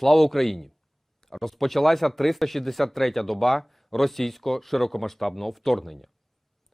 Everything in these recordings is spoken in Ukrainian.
Слава Україні! Розпочалася 363-я доба російського широкомасштабного вторгнення.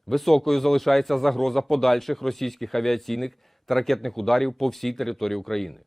Високою залишається загроза подальших російських авіаційних та ракетних ударів по всій території України.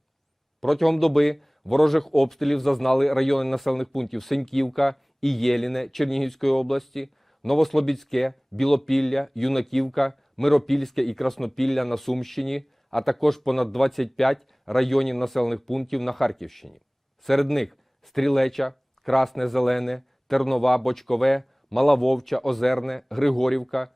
Протягом доби ворожих обстрілів зазнали райони населених пунктів Сеньківка і Єліне Чернігівської області, Новослобідське, Білопілля, Юнаківка, Миропільське і Краснопілля на Сумщині, а також понад 25 районів населених пунктів на Харківщині. Серед них Стрілеча, Красне Зелене, Тернова, Бочкове, Малавовча, Озерне, Григорівка,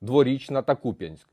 Дворічна та Куп'янськ.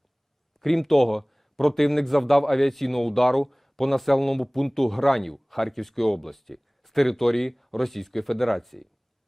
Крім того, противник завдав авіаційного удару по населеному пункту Гранів Харківської області з території Російської Федерації.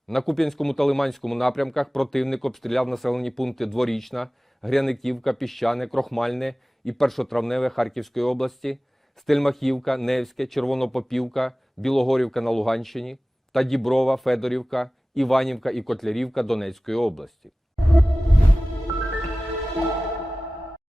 На Куп'янському та Лиманському напрямках противник обстріляв населені пункти Дворічна, Гряниківка, Піщане, Крохмальне і Першотравневе Харківської області, Стельмахівка, Невське, Червонопопівка, Білогорівка на Луганщині та Діброва, Федорівка, Іванівка і Котлярівка Донецької області.